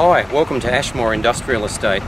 Hi, welcome to Ashmore Industrial Estate.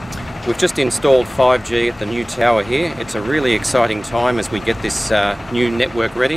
We've just installed 5G at the new tower here. It's a really exciting time as we get this uh, new network ready.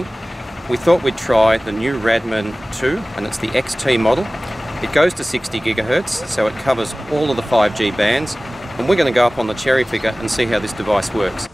We thought we'd try the new Radman 2 and it's the XT model. It goes to 60 gigahertz, so it covers all of the 5G bands and we're going to go up on the cherry picker and see how this device works.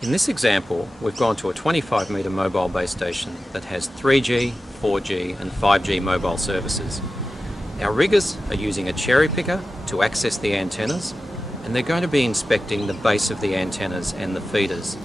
In this example, we've gone to a 25 metre mobile base station that has 3G, 4G and 5G mobile services. Our riggers are using a cherry picker to access the antennas and they're going to be inspecting the base of the antennas and the feeders.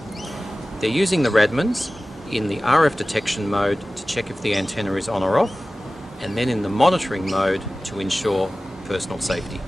They're using the Radmans in the RF detection mode to check if the antenna is on or off and then in the monitoring mode to ensure personal safety.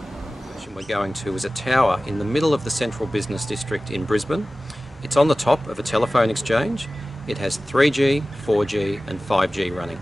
The We're going to is a tower in the middle of the central business district in Brisbane. It's on the top of a telephone exchange. It has 3G, 4G and 5G running.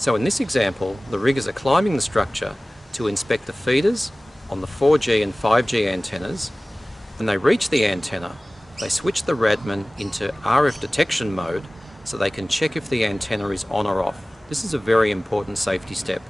So in this example, the riggers are climbing the structure to inspect the feeders on the 4G and 5G antennas. When they reach the antenna, they switch the Radman into RF detection mode so they can check if the antenna is on or off. This is a very important safety step.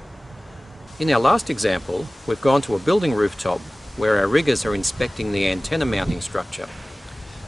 In our last example, we've gone to a building rooftop where our riggers are inspecting the antenna mounting structure.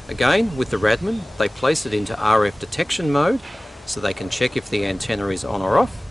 Again, with the Radman, they place it into RF detection mode so they can check if the antenna is on or off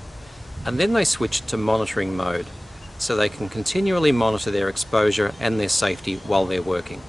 and then they switch to monitoring mode so they can continually monitor their exposure and their safety while they're working.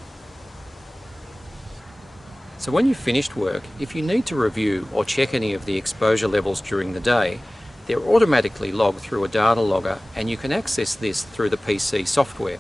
So when you've finished work, if you need to review or check any of the exposure levels during the day, they're automatically logged through a data logger and you can access this through the PC software.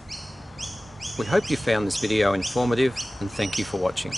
We hope you found this video informative and thank you for watching.